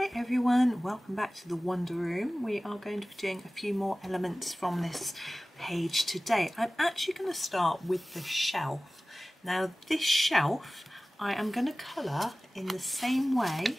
Hi everyone, welcome back to the Wonder Room. We are going to be doing a few more elements from this page today. I'm actually going to start with the shelf. Now this shelf I am going to colour in the same way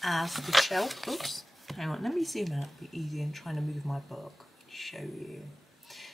as the shelf. Oops, hang on, let me zoom out, It'll be easy in trying to move my book. Show you.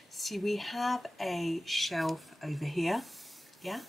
See we have a shelf over here, yeah?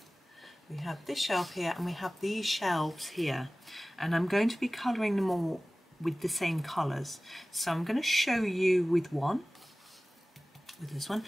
We have this shelf here and we have these shelves here. And I'm going to be colouring them all with the same colours. So I'm going to show you with one with this one.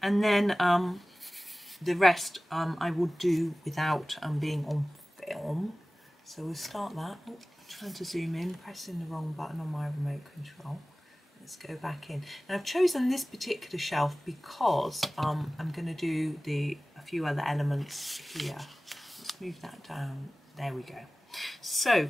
And then um, the rest um, I will do without um, being on film. So we'll start that. Oh, trying to zoom in pressing the wrong button on my remote control let's go back in now I've chosen this particular shelf because um, I'm going to do the a few other elements here. Let's move that down. There we go. So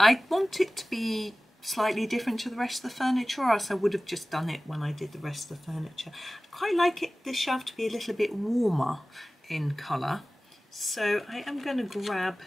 I want it to be slightly different to the rest of the furniture or else I would have just done it when I did the rest of the furniture. I quite like it this shelf to be a little bit warmer in colour. So I am going to grab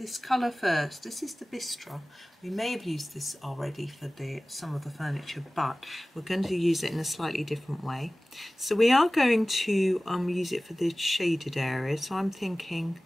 this colour first. This is the Bistre. We may have used this already for the some of the furniture, but we're going to use it in a slightly different way. So we are going to um, use it for the shaded area. So I'm thinking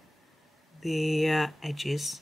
the uh, edges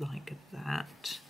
like that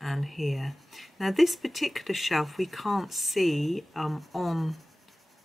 and here. Now this particular shelf we can't see um, on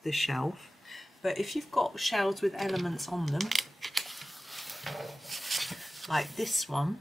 the shelf, but if you've got shelves with elements on them, like this one,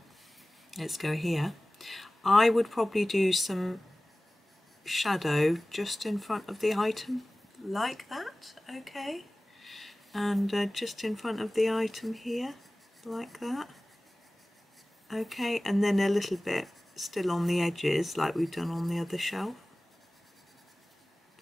let's go here, I would probably do some shadow just in front of the item like that, okay? And uh, just in front of the item here, like that. Okay, and then a little bit still on the edges like we've done on the other shelf.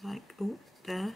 Like, oh, there.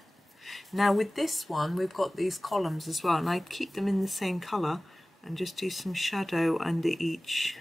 Now with this one, we've got these columns as well, and I keep them in the same colour and just do some shadow under each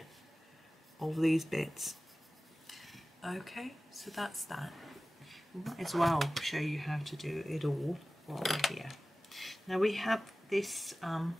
of these bits. Okay, so that's that. Might as well show you how to do it all while we're here. Now we have this, um,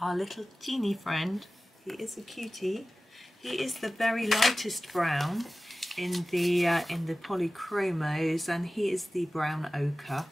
our little teeny friend. He is a cutie. He is the very lightest brown in the uh, in the polychromos and he is the brown ochre.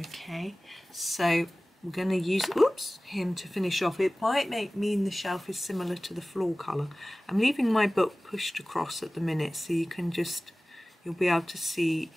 Okay, so we're going to use oops him to finish off it might make mean the shelf is similar to the floor color i'm leaving my book pushed across at the minute so you can just you'll be able to see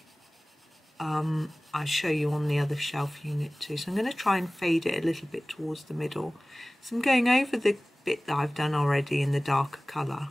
um, I'll show you on the other shelf unit too. So I'm going to try and fade it a little bit towards the middle. So I'm going over the bit that I've done already in the darker colour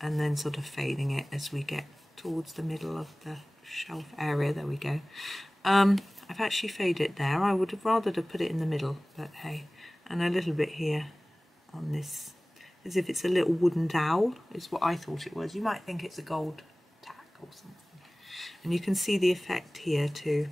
and then sort of fading it as we get towards the middle of the shelf area. There we go. Um, I've actually faded it there. I would have rather have put it in the middle, but hey. And a little bit here on this, as if it's a little wooden dowel, is what I thought it was. You might think it's a gold tack or something. And you can see the effect here too.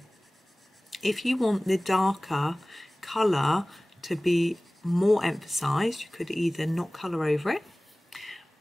If you want the darker colour to be more emphasised, you could either not colour over it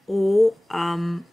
or um,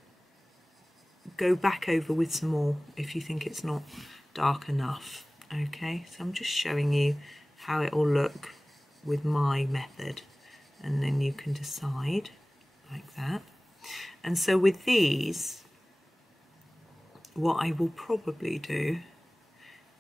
go back over with some more if you think it's not dark enough okay so I'm just showing you how it will look with my method and then you can decide like that. And so with these what I will probably do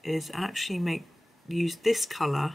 is actually make use this colour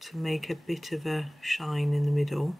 to make a bit of a shine in the middle.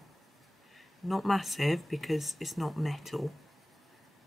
Not massive because it's not metal.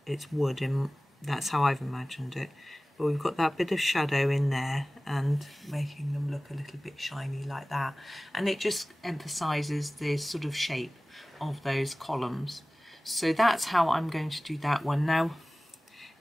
It's wood and that's how I've imagined it but we've got that bit of shadow in there and making them look a little bit shiny like that. And it just emphasizes the sort of shape of those columns. So that's how I'm going to do that one. Now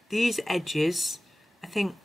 these edges I think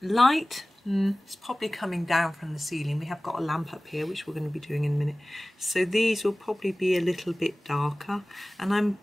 light mm, it's probably coming down from the ceiling. We have got a lamp up here which we're going to be doing in a minute. So these will probably be a little bit darker. And I'm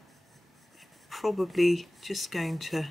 probably just going to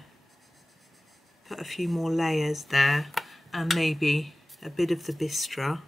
put a few more layers there and maybe a bit of the bistre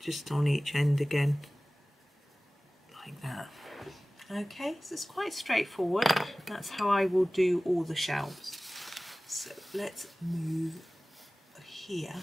just on each end again like that. Okay so it's quite straightforward. That's how I will do all the shelves. So let's move here.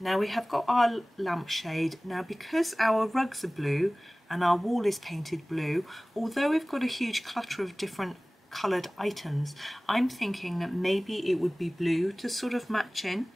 Now we have got our lampshade. Now because our rugs are blue and our wall is painted blue, although we've got a huge clutter of different coloured items, I'm thinking that maybe it would be blue to sort of match in.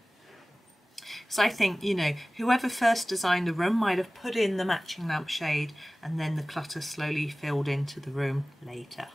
So I think, you know, whoever first designed the room might have put in the matching lampshade and then the clutter slowly filled into the room later.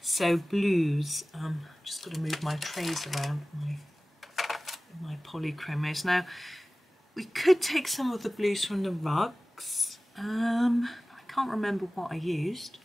So blues, um, just got to move my trays around, my, my polychromos. Now, we could take some of the blues from the rugs. Um, I can't remember what I used.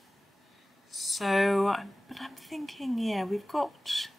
So, but I'm thinking, yeah, we've got...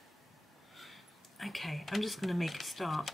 Okay, I'm just going to make a start.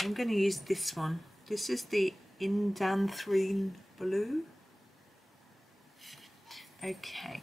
I'm going to use this one. This is the Indanthrene Blue. Okay,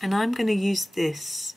and I'm going to use this.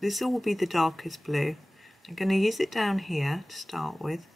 This will be the darkest blue. I'm going to use it down here to start with.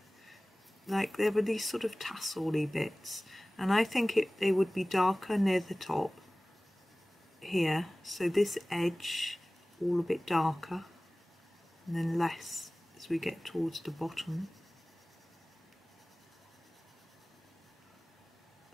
Like there were these sort of tassel-y bits and I think it, they would be darker near the top here. So this edge all a bit darker and then less as we get towards the bottom.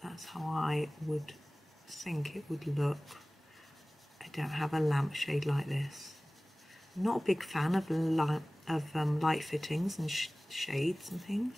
That's how I would think it would look I don't have a lampshade like this. I'm not a big fan of, light, of um, light fittings and sh shades and things.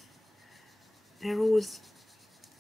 They're always,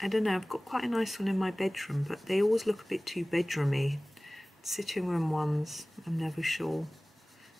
I don't know, I've got quite a nice one in my bedroom, but they always look a bit too bedroomy. Sitting room ones, I'm never sure.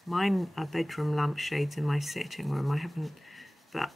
Mine are bedroom lampshades in my sitting room. I haven't, but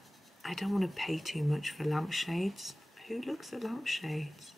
I don't want to pay too much for lampshades. Who looks at lampshades?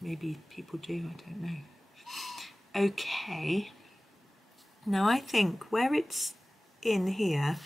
Maybe people do, I don't know okay. Now I think where it's in here,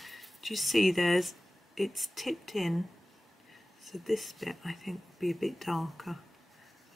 do you see there's, it's tipped in. So this bit I think will be a bit darker.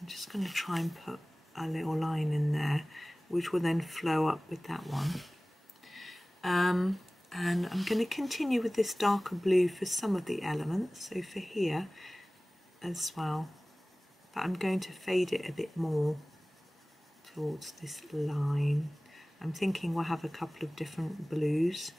I'm just going to try and put a little line in there, which will then flow up with that one. Um, and I'm going to continue with this darker blue for some of the elements, so for here as well. But I'm going to fade it a bit more towards this line. I'm thinking we'll have a couple of different blues,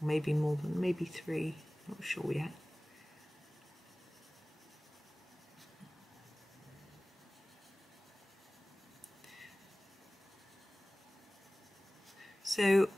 maybe more than, maybe three, not sure yet. So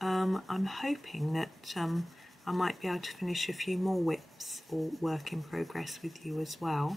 um, I'm hoping that um, I might be able to finish a few more WIPs or work in progress with you as well.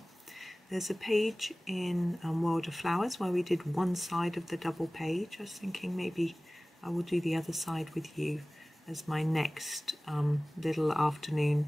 There's a page in um, World of Flowers where we did one side of the double page. I was thinking maybe I will do the other side with you as my next um, little afternoon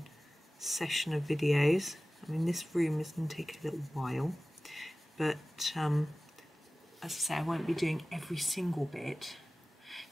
session of videos. I mean, this room is going to take a little while, but um, as I say, I won't be doing every single bit.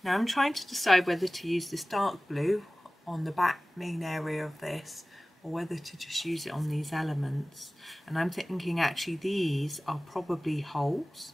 Now I'm trying to decide whether to use this dark blue on the back main area of this or whether to just use it on these elements. And I'm thinking actually these are probably holes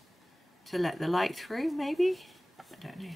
to let the light through, maybe? I don't know.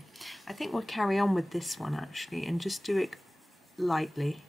I think we'll carry on with this one actually and just do it lightly.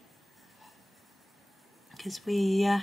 Because we, uh,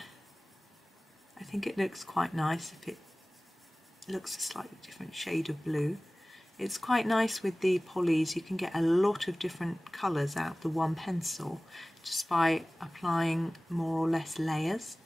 I think it looks quite nice if it looks a slightly different shade of blue. It's quite nice with the polys, you can get a lot of different colours out the one pencil just by applying more or less layers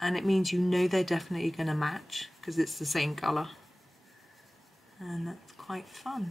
and it means you know they're definitely going to match because it's the same colour and that's quite fun.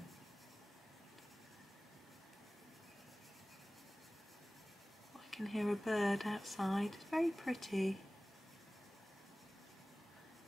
I can hear a bird outside, it's very pretty.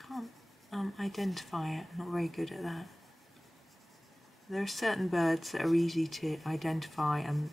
Can't um, identify it, I'm not very good at that. There are certain birds that are easy to identify and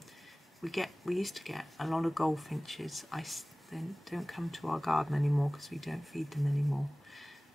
we get we used to get a lot of goldfinches. I then don't come to our garden anymore because we don't feed them anymore.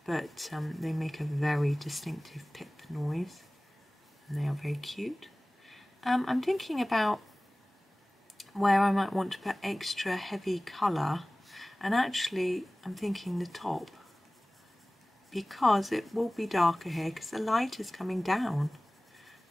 But um, they make a very distinctive pip noise and they are very cute. Um, I'm thinking about where I might want to put extra heavy colour and actually I'm thinking the top because it will be darker here because the light is coming down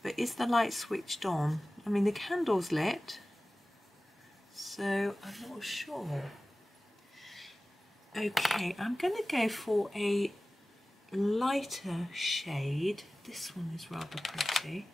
but is the light switched on? I mean, the candle's lit, so I'm not sure. Okay, I'm going to go for a lighter shade. This one is rather pretty.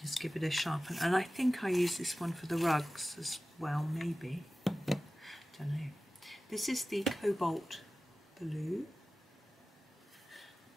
just give it a sharpen. And I think I use this one for the rugs as well, maybe. Don't know. This is the Cobalt Blue.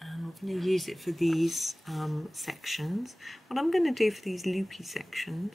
And we're going to use it for these um, sections. What I'm going to do for these loopy sections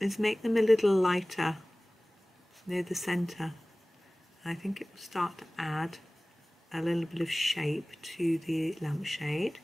is make them a little lighter near the centre. I think it will start to add a little bit of shape to the lampshade,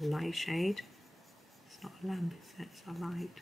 light shade. It's not a lamp, it? It's a light.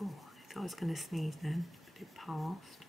Oh, I thought I was going to sneeze then, but it passed.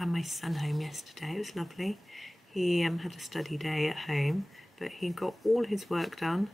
Had my son home yesterday, it was lovely. He um, had a study day at home, but he got all his work done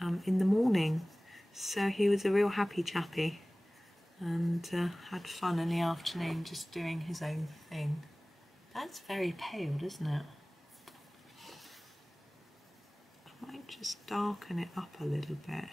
um, in the morning. So he was a real happy chappy and uh, had fun in the afternoon just doing his own thing. That's very pale, isn't it? I might just darken it up a little bit.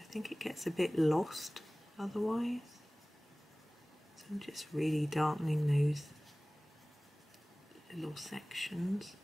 I think it gets a bit lost otherwise. I'm just really darkening those little sections.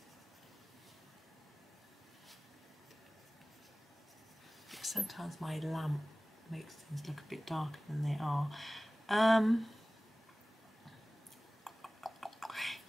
Sometimes my lamp makes things look a bit darker than they are. Um,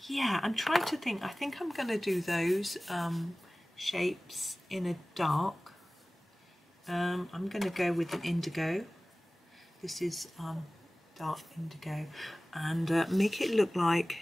yeah, I'm trying to think. I think I'm going to do those um, shapes in a dark. Um, I'm going to go with an indigo. This is um, dark indigo and uh, make it look like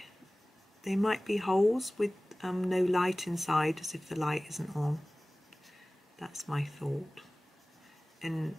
they might be holes with um, no light inside as if the light isn't on. That's my thought. And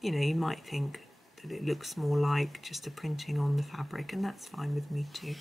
you know, you might think that it looks more like just a printing on the fabric and that's fine with me too.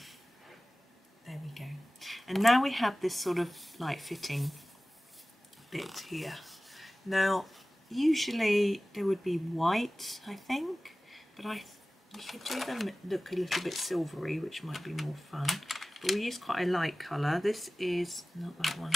There we go. And now we have this sort of light fitting bit here. Now, usually there would be white, I think, but I we could do them look a little bit silvery, which might be more fun. But we use quite a light colour. This is, not that one.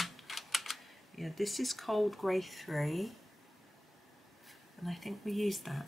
Yeah, this is Cold Grey 3 and I think we use that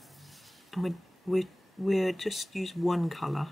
and we we we just use one colour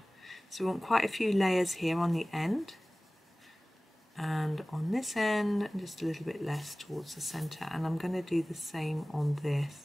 so we want quite a few layers here on the end and on this end just a little bit less towards the centre and I'm going to do the same on this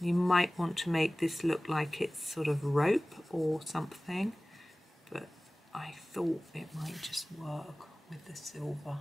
you might want to make this look like it's sort of rope or something but I thought it might just work with the silver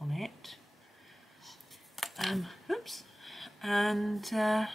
on it um, oops and uh,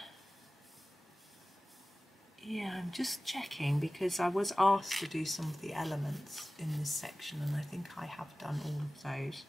yeah, I'm just checking because I was asked to do some of the elements in this section and I think I have done all of those.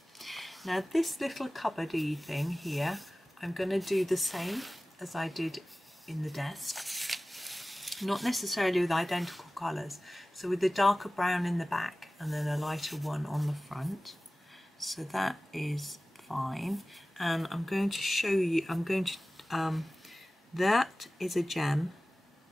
Now this little cupboardy thing here, I'm going to do the same as I did in the desk. Not necessarily with identical colours. So with the darker brown in the back and then a lighter one on the front. So that is fine. And I'm going to show you, I'm going to, um, that is a gem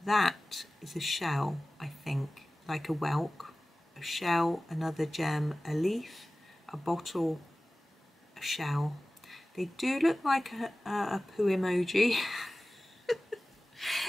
that is a shell, I think, like a whelk, a shell, another gem, a leaf, a bottle, a shell. They do look like a, a, a poo emoji.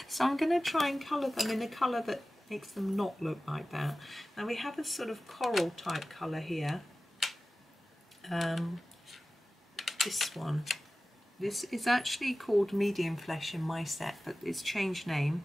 so I'm going to try and colour them in a colour that makes them not look like that. Now we have a sort of coral type colour here. Um, this one. This is actually called medium flesh in my set, but it's changed name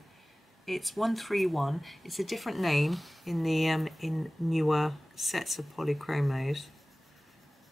it's 131 it's a different name in the um, in newer sets of polychromos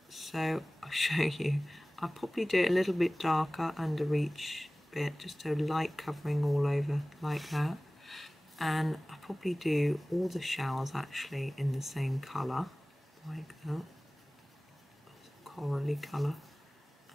so I'll show you I'll probably do it a little bit darker under each bit just a light covering all over like that. And I probably do all the shells actually in the same colour like that. Corally colour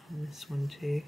and this one too.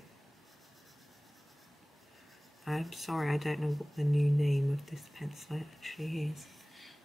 I'm sorry, I don't know what the new name of this pencil actually is.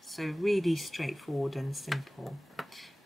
So really straightforward and simple.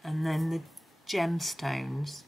And then the gemstones,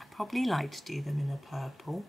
I probably like to do them in a purple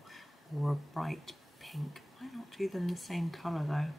or a bright pink. Why not do them the same colour though?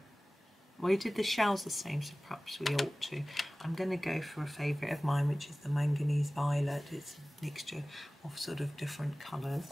We did the shells the same, so perhaps we ought to. I'm going to go for a favourite of mine, which is the manganese violet. It's a mixture of sort of different colours.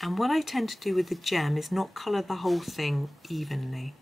And what I tend to do with the gem is not colour the whole thing evenly.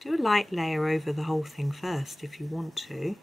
Do a light layer over the whole thing first if you want to,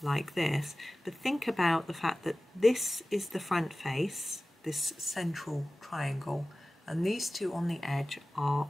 like this. But think about the fact that this is the front face, this central triangle, and these two on the edge are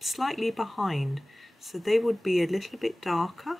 slightly behind. So they would be a little bit darker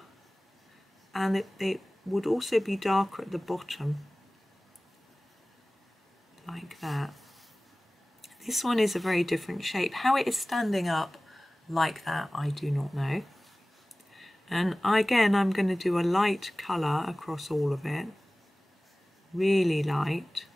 and it, they would also be darker at the bottom like that. This one is a very different shape. How it is standing up like that, I do not know. And again, I'm going to do a light colour across all of it, really light,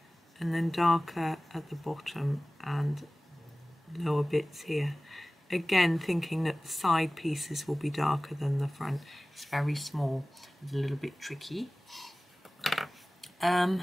and then darker at the bottom and lower bits here. Again, thinking that the side pieces will be darker than the front. It's very small, it's a little bit tricky. Um,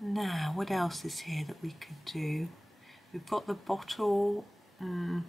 now, what else is here that we could do? We've got the bottle. Mm,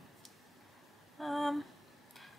um,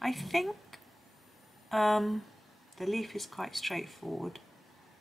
I think um, the leaf is quite straightforward.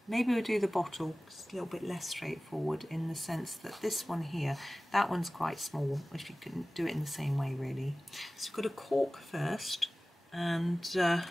Maybe we'll do the bottle, it's a little bit less straightforward in the sense that this one here, that one's quite small, if you can do it in the same way really. So we've got a cork first, and uh,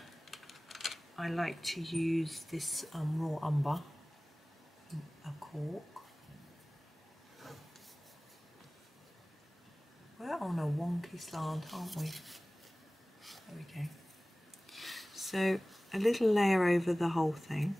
I like to use this um, raw umber, a cork. We're on a wonky slant, aren't we? There we go. So a little layer over the whole thing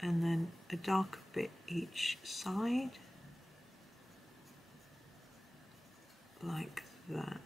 and then a darker bit each side like that.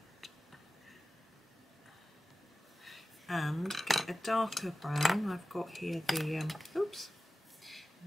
And get a darker brown. I've got here the um, oops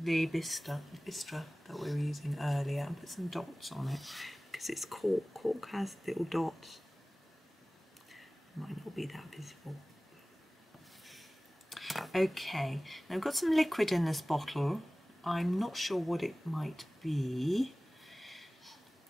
the Bistre, Bistre that we were using earlier and put some dots on it because it's cork, cork has little dots. Might not be that visible Okay, now I've got some liquid in this bottle. I'm not sure what it might be.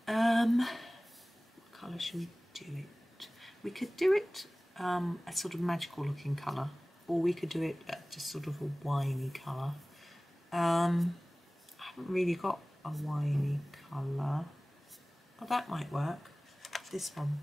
Um, what colour should we do it? We could do it um, a sort of magical looking colour or we could do it just sort of a winey colour. Um, I haven't really got a winey colour. Oh, that might work. This one,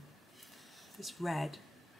this red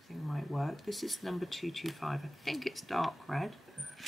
think might work. This is number 225. I think it's dark red.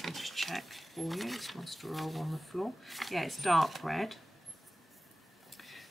I'll just check for you. This wants to roll on the floor. Yeah, it's dark red.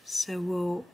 So we'll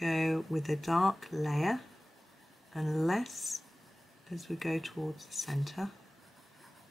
go with a dark layer and less as we go towards the centre.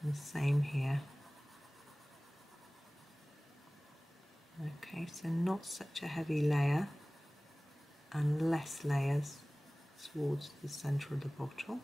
And the same here. Okay, so not such a heavy layer and less layers towards the centre of the bottle.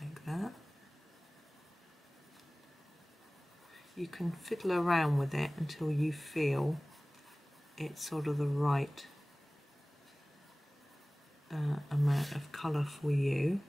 Like that. You can fiddle around with it until you feel it's sort of the right uh, amount of colour for you.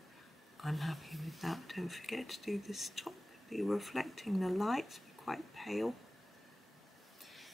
I'm happy with that. Don't forget to do this top. Be reflecting the light be quite pale.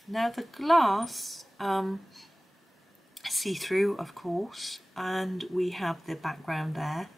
Now the glass um, see-through of course and we have the background there.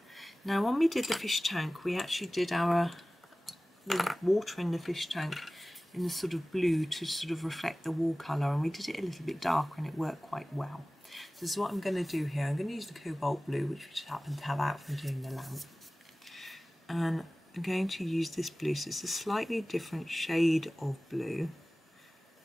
Now when we did the fish tank we actually did our the water in the fish tank in the sort of blue to sort of reflect the wall colour and we did it a little bit darker and it worked quite well. So this is what I'm going to do here. I'm going to use the cobalt blue which we just happen to have out from doing the lamp. And I'm going to use this blue. So it's a slightly different shade of blue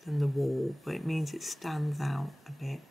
than the wall but it means it stands out a bit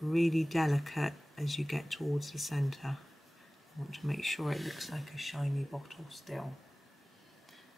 really delicate as you get towards the centre. I want to make sure it looks like a shiny bottle still.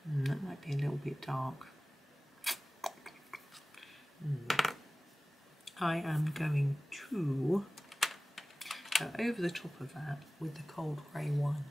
Mm, that might be a little bit dark. Mm. I am going to go over the top of that with the cold grey one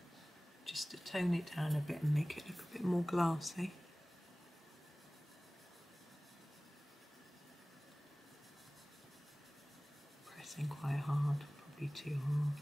just to tone it down a bit and make it look a bit more glassy. Pressing quite hard, probably too hard.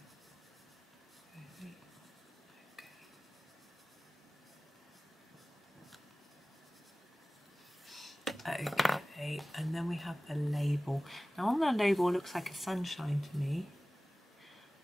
Okay. And then we have the label. Now on the label looks like a sunshine to me.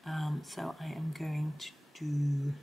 Um, so I am going to do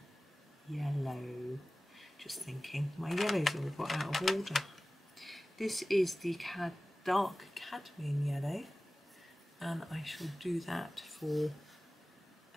yellow. Just thinking, my yellows are all got out of order. This is the dark cadmium yellow and I shall do that for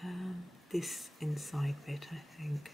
um, this inside bit, I think.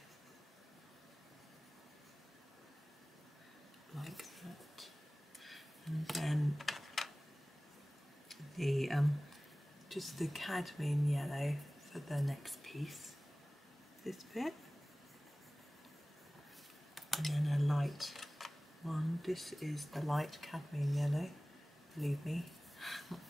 Like that. And then the um, just the cadmium yellow for the next piece. This bit. And then a light one. This is the light cadmium yellow, believe me,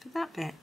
for that bit.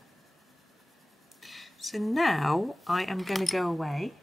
So now I am going to go away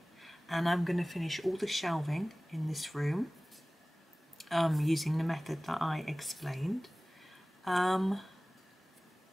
and I'm going to finish all the shelving in this room um, using the method that I explained. Um,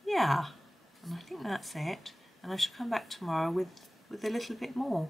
yeah, and I think that's it. And I shall come back tomorrow with, with a little bit more.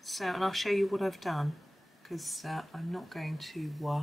So, and I'll show you what I've done because uh, I'm not going to uh,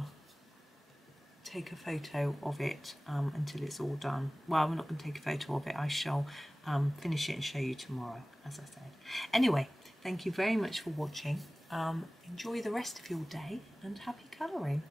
take a photo of it um, until it's all done. Well, I'm not going to take a photo of it. I shall um, finish it and show you tomorrow, as I said. Anyway, thank you very much for watching. Um, enjoy the rest of your day and happy colouring.